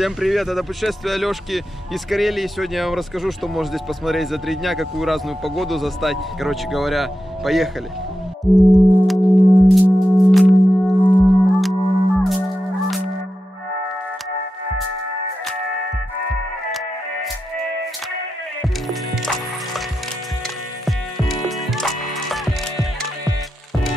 Всем привет, это путешествие Алешки из Карелии. Сегодня я вам расскажу, что можно здесь посмотреть за три дня, какую разную погоду застать. Короче говоря, поехали.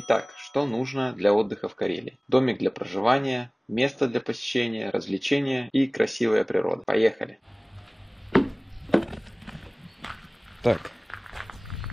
Итак, что нужно для отдыха в Карелии? Домик для проживания, место для посещения, развлечения и красивая природа. Поехали! Так,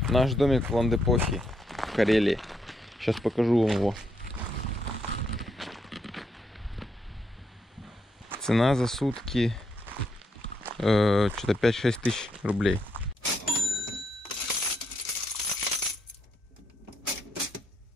наш домик в Ландепохе, в Карелии. Сейчас покажу вам его. Цена за сутки э, что-то 5-6 тысяч рублей.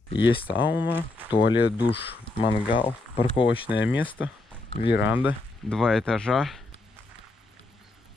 Есть сауна, туалет, душ, мангал, парковочное место, веранда, два этажа.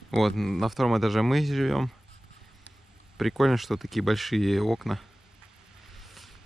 Вот, на втором этаже мы живем. Прикольно, что такие большие окна.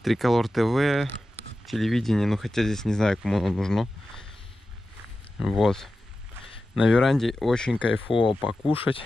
Триколор ТВ, телевидение, ну хотя здесь не знаю, кому оно нужно. Вот. На веранде очень кайфово покушать.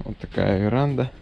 Вот такая веранда.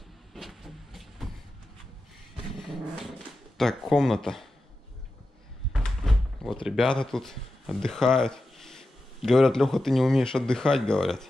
Так, комната. Вот ребята тут отдыхают. Говорят, Леха, ты не умеешь отдыхать, говорят.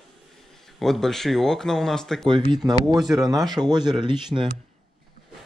Вот большие окна у нас такой вид на озеро. Наше озеро личное.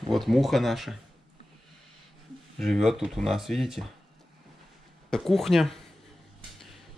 Вот муха наша. Живет тут у нас, видите? Это кухня.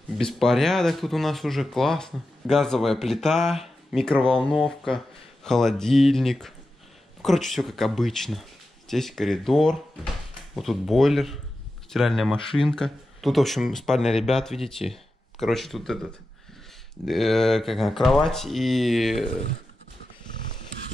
Беспорядок тут у нас уже классно. Газовая плита, микроволновка, холодильник. Короче, все как обычно. Здесь коридор. Вот тут бойлер, стиральная машинка. Тут, в общем, спальня ребят, видите? Короче, тут этот, э, как она, кровать и,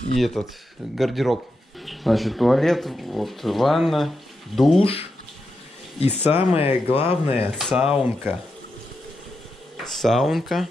и этот, гардероб. Значит, туалет, вот ванна, душ. И самое главное, саунка. Саунка.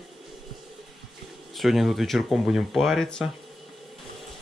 Сегодня тут вечерком будем париться.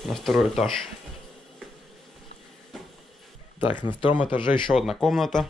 На второй этаж. Так, на втором этаже еще одна комната.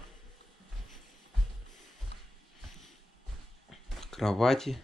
Кровати,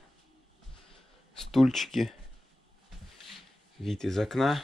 стульчики, вид из окна.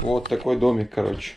Вот такой домик, короче.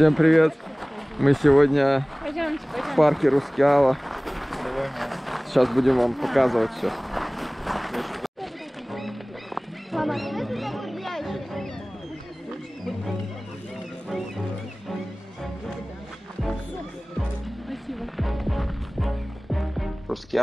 Всем привет! Мы сегодня Пойдемте, в пойдемте. парке Рускеала. Сейчас будем вам показывать все.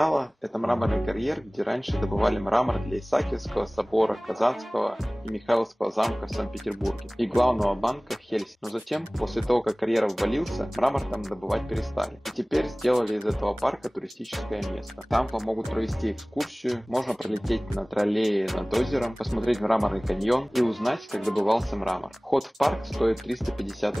Рускеала – это мраморный карьер, где раньше добывали мрамор для Исаакиевского собора, Казанского и Михайловского замка в Санкт-Петербурге и главного банка в Хельсинки. Но затем, после того, как карьер обвалился, мрамор там добывать перестали. И теперь сделали из этого парка туристическое место. Там вам могут провести экскурсию, можно пролететь на троллее над озером, посмотреть мраморный каньон и узнать, как добывался мрамор. Вход в парк стоит 350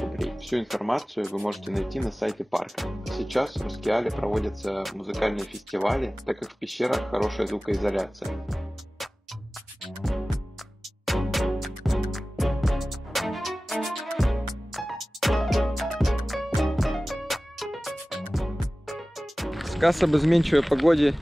рублей. Всю информацию вы можете найти на сайте парка. Сейчас в Рускеале проводятся музыкальные фестивали, так как в пещерах хорошая звукоизоляция. Сказ об изменчивой погоде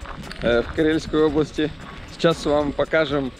э, в Карельской области. Сейчас вам покажем,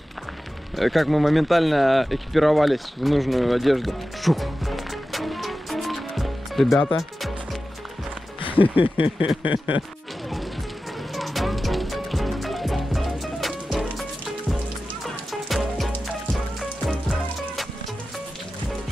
э, как мы моментально экипировались в нужную одежду. Шух. Ребята,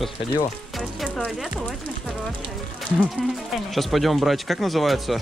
Что, сходила? Вообще туалет очень хороший. Сейчас пойдем брать. Как называется?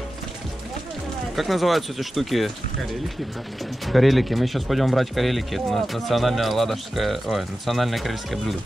Как называются эти штуки? Карелики. Карелики. Мы сейчас пойдем брать карелики. Это на- национальное ладожское, ой, национальное карельское блюдо.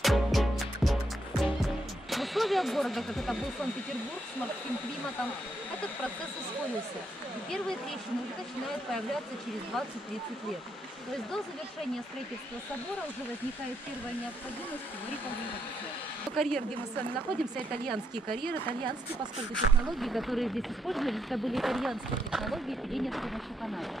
20-30 лет. То есть до завершения строительства собора уже возникает первая необходимость в реконструкции. Карьер, где мы с вами находимся, итальянский карьер. Итальянский, поскольку технологии, которые здесь использовались, это были итальянские технологии пиления с помощью канала.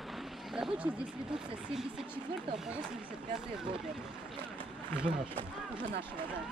Добыча здесь ведутся с 74 по 85 годы. Уже наш. Уже нашего, да.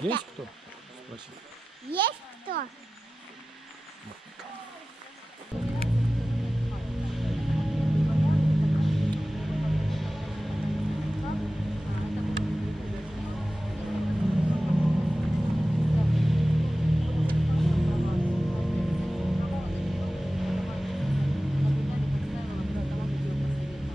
Есть кто? Спросить. Есть кто?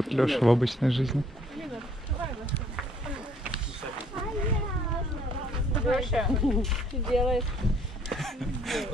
Вот Леша в обычной жизни.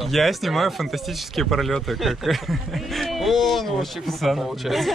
Я снимаю фантастические пролеты, как О, ну вообще круто получается.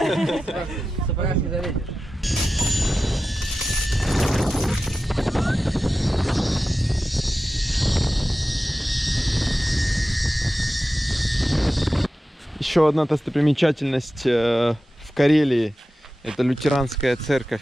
Еще одна достопримечательность э, в Карелии. Это лютеранская церковь.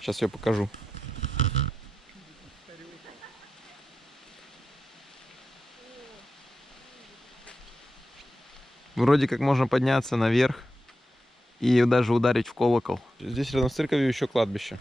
Сейчас я покажу. Вроде как можно подняться наверх и даже ударить в колокол. Здесь рядом с церковью еще кладбище.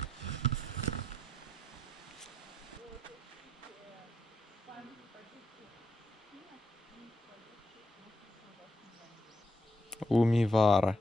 Умивара.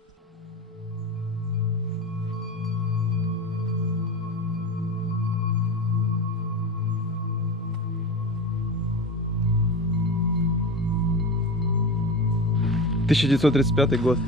Тысяча девятьсот тридцать пятый год.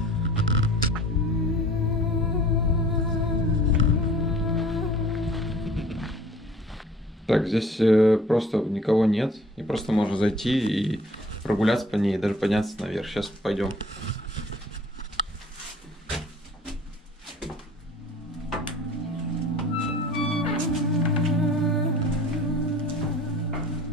Так, здесь э, просто никого нет. И просто можно зайти и прогуляться по ней, даже подняться наверх. Сейчас пойдем.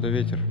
Это ветер.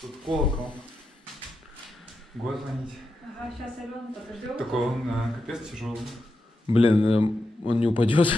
Тут колокол. Год звонить. Ага, сейчас Алену подождем. Такой он э, капец тяжелый. Блин, эм, он не упадет.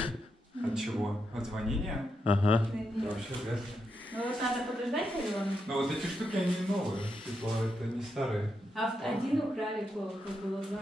От чего? От звонения? Ага. Да вообще вряд ли. Ну вот надо подождать Алену. Но вот эти штуки, они новые. Типа, это не старые. А в- один украли колокол было два.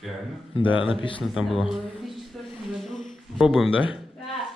Реально? Да, написано там было. В 2004 году. Пробуем, да? Да.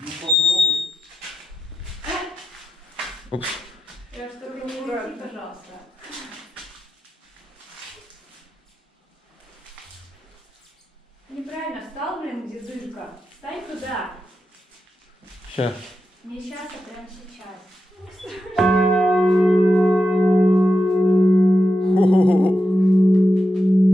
Ну попробуй. Упс. Я что не пожалуйста. Неправильно встал, блин, где зырка. Встань туда. Сейчас.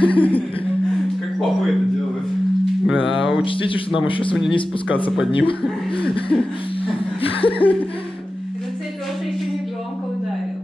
Как папа это делает? Блин, а учтите, что нам еще сегодня не спускаться под ним. Это цель Леша еще не громко ударил.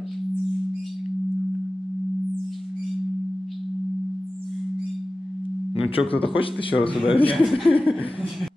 Ну что, кто-то хочет еще раз ударить?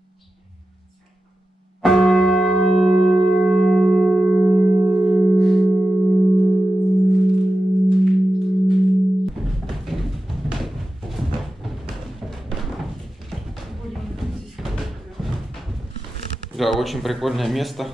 Да, очень прикольное место.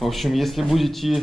В общем, если будете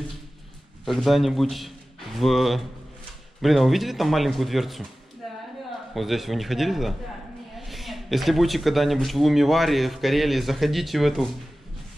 когда-нибудь в... Блин, а вы видели там маленькую дверцу? Да, да. Вот здесь вы не ходили туда? Да, нет, нет. Если будете когда-нибудь в Лумиваре, в Карелии, заходите в эту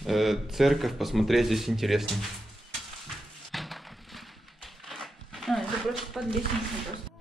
э, церковь, посмотреть, здесь интересно. А, это просто под лестницей просто.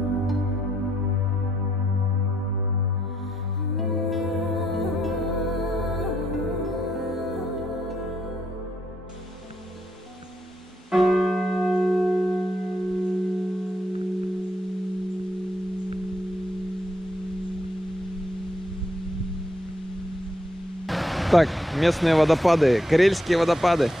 Так, местные водопады, карельские водопады.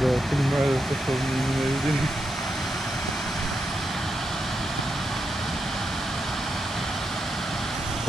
Да, понимаю, пошел именно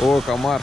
О, комар.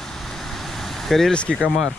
Карельский комар.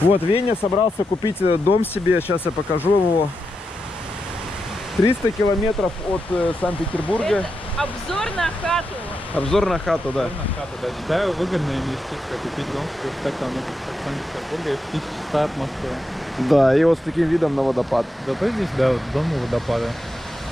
Вот, Веня собрался купить э, дом себе. Сейчас я покажу его. 300 километров от э, Санкт-Петербурга. Обзор на хату. Обзор на хату, да. На хату, да. Считаю, выгодная инвестиция купить дом в так там, в Санкт-Петербурге в тысячи ста от Москвы. Да, и вот с таким видом на водопад. Зато здесь, да, вот дом у водопада.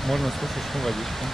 Можно слушать шум водички.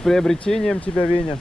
С приобретением тебя, Веня.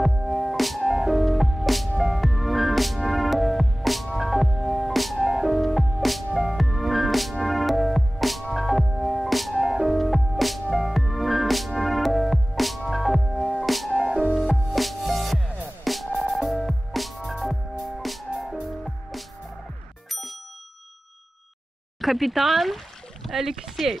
Алексей.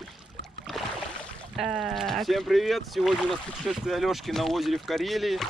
Э, Всем привет! Сегодня у нас путешествие Алешки на озере в Карелии.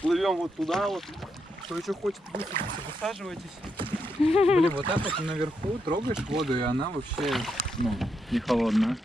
Плывем вот туда вот. Кто еще хочет высадиться, высаживайтесь. Блин, вот так вот наверху трогаешь воду, и она вообще, ну, не холодная.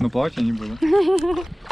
Но плавать я не буду.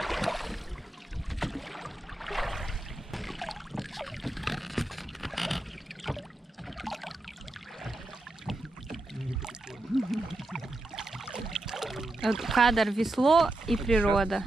кадр весло и природа.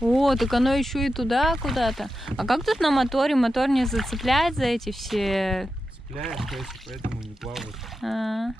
О, так оно еще и туда куда-то. А как тут на моторе? Мотор не зацепляет за эти все... Цепляешь, поэтому не плаваешь. А,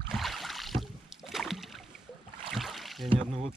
Я ни одного...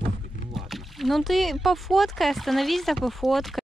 Ну ладно. Ну ты пофоткай, остановись да пофоткай.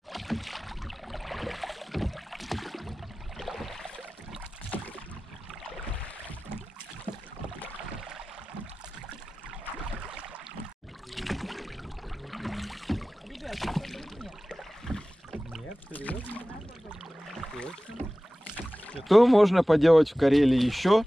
Нет, серьезно? Что можно поделать в Карелии еще?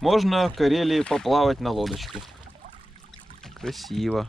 Можно в Карелии поплавать на лодочке. Красиво.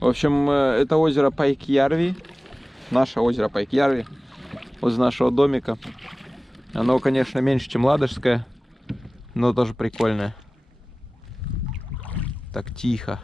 В общем, э, это озеро Пайкьярви. Наше озеро Пайкьярви. Возле нашего домика. Оно, конечно, меньше, чем Ладожское. Но тоже прикольное. Так тихо.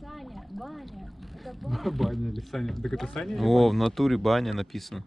Саня, Баня, это Баня. Баня или Саня? Так это Саня О, в натуре баня написано.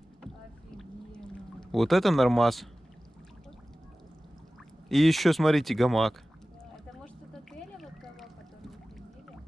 Вот это нормас. И еще, смотрите, гамак. Это может от отеля вот того?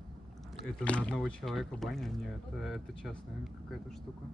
Это на одного человека баня? Нет, это, это частная какая-то штука.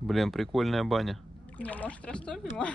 Блин, прикольная баня. Не, может, растопим? а?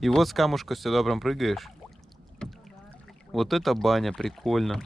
И вот с камушка сюда прям прыгаешь. Вот это баня, прикольно.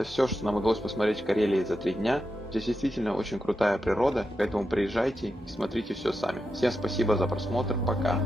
Это все, что нам удалось посмотреть в Карелии за три дня. Здесь действительно очень крутая природа, поэтому приезжайте и смотрите все сами. Всем спасибо за просмотр, пока.